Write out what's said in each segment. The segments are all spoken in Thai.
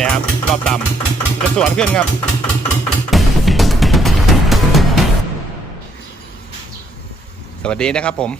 นี่ครับรอบต่ำจะสวนขึ้นครับ สวัสดีนะครับผม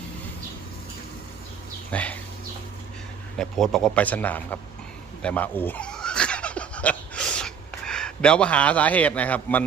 แหม่ในโพสต์บอกว่าไปสนามครับ แต่มาอู เดี๋ยวมาหาสาเหตุนะครับ มัน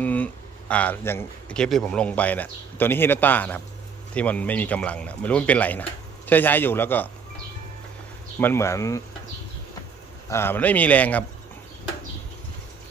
อ่าอย่างคลิปที่ผมลงไปเนี่ยตัวนี้ฮินาต้านะครับ ที่มันไม่มีกำลังนะไม่รู้มันเป็นไรนะใช้ใช้อยู่แล้วก็ มันเหมือน อ่า มันไม่มีแรงครับ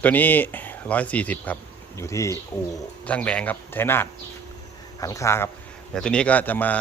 ตัวนี้ร้อยสี่สิบครับ อยู่ที่อู่ช่างแดงครับชัยนาทหันคาครับเดี๋ยวตัวนี้ก็จะมา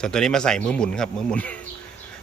ส่วนตัวนี้มาใส่มือหมุนครับมือหมุน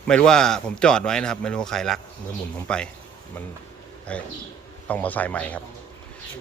ไม่รู้ว่าผมจอดไว้นะครับ ไม่รู้ว่าใครรักมือหมุนผมไป มันต้องมาใส่ใหม่ครับ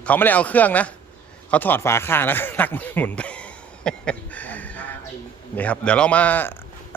เขาไม่ได้เอาเครื่องนะเขาถอดฝาข้างแล้วลักมือหมุนไปนี่ครับ เดี๋ยวเรามา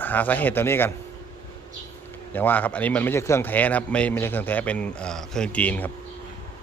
หาสาเหตุตัวนี้กันอย่างว่าครับ อันนี้มันไม่ใช่เครื่องแท้นะครับ ไม่ไม่ใช่เครื่องแท้เป็นเครื่องจีนครับ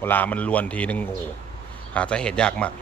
วลามันลวนทีนึงโอ้โหหาสาเหตุยากมาก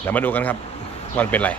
เดี๋ยวมาดูกันครับว่ามันเป็นไร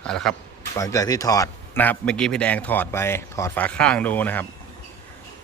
เอาละครับ หลังจากที่ถอดนะครับเมื่อกี้พี่แดงถอดไปถอดฝาข้างดูนะครับ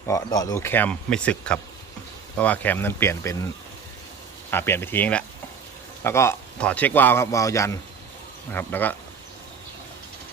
ก็ดอดดูแคมไม่สึกครับ เพราะว่าแคมนั้นเปลี่ยนเป็นอ่าเปลี่ยนไปทิ้งแล้วแล้วก็ถอดเช็ควาล์วครับวาล์วยันนะครับ แล้วก็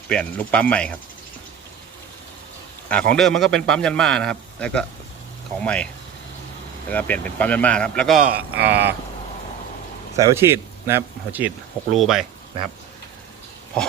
เปลี่ยนลูกปั๊มใหม่ครับ อ่าของเดิมมันก็เป็นปั๊มยันมานะครับ แล้วก็ของใหม่ แล้วก็เปลี่ยนเป็นปั๊มยันมาครับ แล้วก็อ่าใส่หัวฉีดนะครับหัวฉีดหกรูไปนะครับ พอ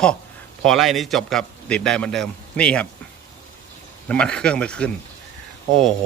พอไล่นี้จบครับติดได้เหมือนเดิม นี่ครับ น้ำมันเครื่องไม่ขึ้น โอ้โห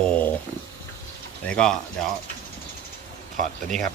อันนี้ก็เดี๋ยวถอดตัวนี้ครับ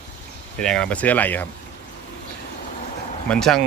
พี่แดงกำลังไปซื้ออะไรอยู่ครับ มันช่าง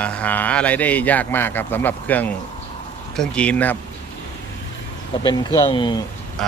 าหาอะไรได้ยากมากครับสำหรับเครื่องเครื่องจีนนะครับ ก็เป็นเครื่องอ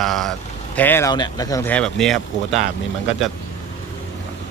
แท้เราเนี่ยและเครื่องแท้แบบนี้ครับกูปต้าแบบนี้มันก็จะ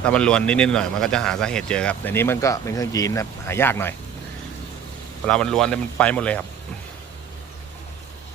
ถ้ามันลวนนิดๆหน่อยมันก็จะหาสาเหตุเจอครับแต่นี้มันก็เป็นเครื่องจีนนะครับหายากหน่อยเวลามันลวนเนี่ยมันไปหมดเลยครับ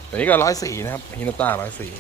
แตัวนี้ก็ร้อยสี่นะครับฮิโนต้าร้อยสี่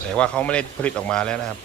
แต่ว่าเขาไม่ได้ผลิตออกมาแล้วนะครับ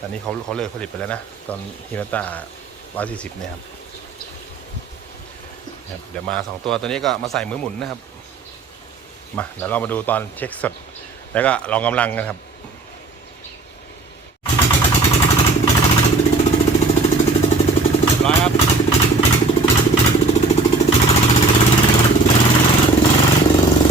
ตอนนี้เขาเขาเลิกผลิตไปแล้วนะตอนฮิโนต้าร้อยสี่สิบเนี่ยครับเดี๋ยวมาสองตัวตัวนี้ก็มาใส่มือหมุนนะครับ มาเดี๋ยวเรามาดูตอนเช็คสด แล้วก็ลองกำลังกันครับ ร้อยครับ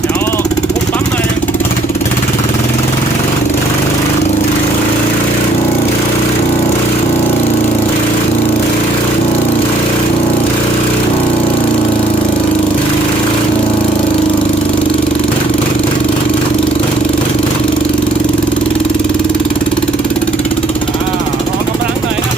เดี๋ยวผมปั๊มหน่อยนะอ่าลองกำลังหน่อยครับ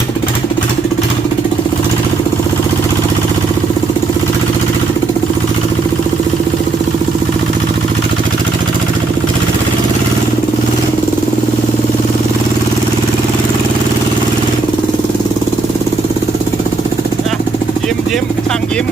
อะ ยิ้มยิ้มช่างยิ้ม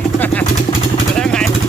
จะได้ไง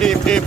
สิบ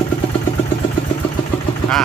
อะ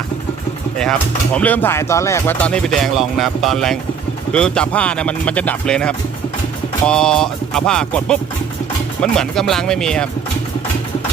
นี่ครับ ผมลืมถ่ายตอนแรกไว้ตอนที่พี่แดงลองนะครับ ตอนแรงคือจับผ้าเนี่ยมันมันจะดับเลยนะครับ พอเอาผ้ากดปุ๊บ มันเหมือนกำลังไม่มีครับ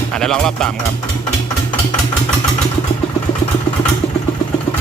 อะเดี๋ยวลองรอบต่ำครับ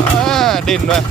อดิ้นด้วย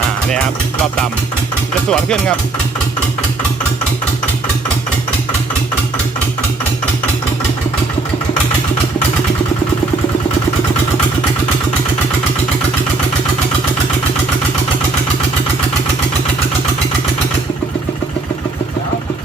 อ่าเนี่ยครับรอบต่ำจะสวนขึ้นครับ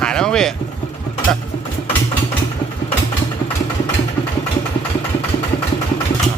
หายแล้วมั้งพี่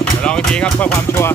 เดี๋ยวลองอีกทีครับเพื่อความชัวร์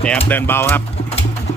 เนี่ยครับเดินเบาครับ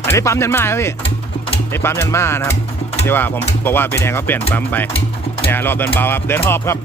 อันนี้ปั๊มยันมาครับพี่นี่ปั๊มยันมานะครับที่ว่าผมบอกว่าพี่แดงเขาเปลี่ยนปั๊มไปเนี่ยรอบเดินเบาครับ เดินหอบครับ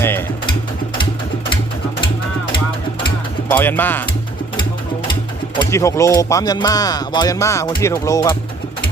นี่ทำหน้าวาวยันหน้าเบายันมาหัวชีดหกโลปั๊มยันมาเบายันมาหัวชีดหกโลครับ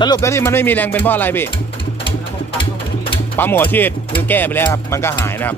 สรุปแล้วที่มันไม่มีแรงเป็นเพราะอะไรพี่ปั๊มหัวชีดคือแก้ไปแล้วครับ มันก็หายนะครับ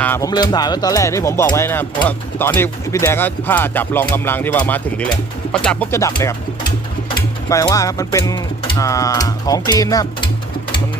อ่าผมลืมถ่ายไว้ตอนแรกที่ผมบอกไว้นะครับว่าตอนที่พี่แดงก็ผ้าจับรองกำลังที่ว่ามาถึงนี่เลยพอจับปุ๊บจะดับเลยครับแปลว่าครับมันเป็นอ่าของจีนนะครับมัน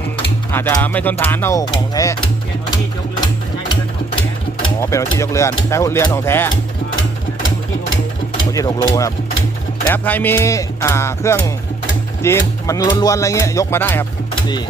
อาจจะไม่ทนทานเท่าของแท้เปลี่ยนหัวที่ยกเรือนใช้เรือนของแท้อ๋อเป็นหัวชีดยกเรือนใช้หัวเรือนของแท้หัวที่ทุกรูหัวชีดหกโลครับแล้วใครมีอ่าเครื่องจีนมันล้วนๆอะไรเงี้ยยกมาได้ครับนี่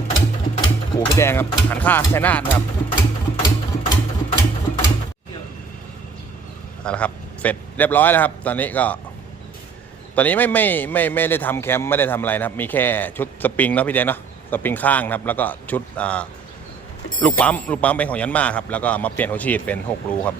โอ้พี่แดงครับหันค่าชัยนาทนะครับ เอาละครับ เสร็จเรียบร้อยแล้วครับ ตอนนี้ก็ ตอนนี้ไม่ไม่ไม่ไม่ได้ทำแคมป์ไม่ได้ทำอะไรนะครับ มีแค่ชุดสปริงเนาะพี่แดงเนาะสปริงข้างนะครับ แล้วก็ชุดอ่าลูกปั๊มลูกปั๊มเป็นของยันมาครับ แล้วก็มาเปลี่ยนหัวฉีดเป็น6รูครับ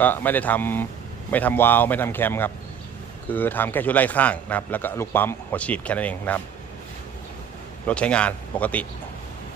ก็ไม่ได้ทำไม่ทำวาล์วไม่ทำแคมครับ คือทำแค่ชุดไล่ข้างนะครับ แล้วก็ลูกปั๊มหัวฉีดแค่นั้นเองนะครับรถใช้งานปกติ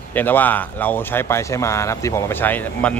เพียงแต่ว่าเราใช้ไปใช้มานะครับที่ผมเอาไปใช้มัน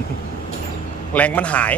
แรงมันหาย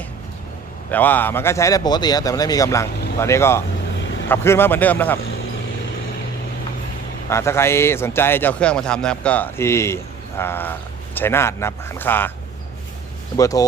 แต่ว่ามันก็ใช้ได้ปกตินะแต่มันไม่มีกำลัง ตอนนี้ก็ขับเคลื่อนมาเหมือนเดิมนะครับถ้าใครสนใจจะเอาเครื่องมาทำนะครับก็ที่ชัยนาทนะครับหันคาเบอร์โทร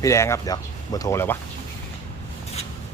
พี่แดงครับเดี๋ยวเบอร์โทรอะไรวะ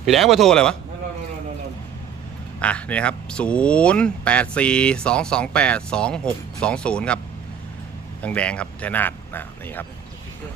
พี่แดงเบอร์โทรอะไรวะอะนี่ครับศูนย์แปดสี่สองสองแปดสองหกสองศูนย์ครับแดงๆครับชัยนาทอะนี่ครับ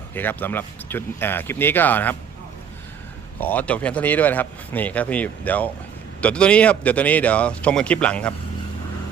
โอเคครับสำหรับชุดคลิปนี้ก็นะครับ ขอจบเพียงเท่านี้ด้วยนะครับ นี่ครับพี่เดี๋ยวเดี๋ยวตัวนี้ครับเดี๋ยวตัวนี้เดี๋ยวชมกันคลิปหลังครับ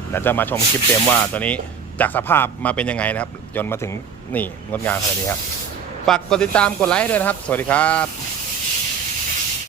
เดี๋ยวจะมาชมคลิปเต็มว่าตัวนี้จากสภาพมาเป็นยังไงนะครับ จนมาถึงนี่งดงามขนาดนี้ครับฝากกดติดตามกดไลค์ด้วยนะครับ สวัสดีครับ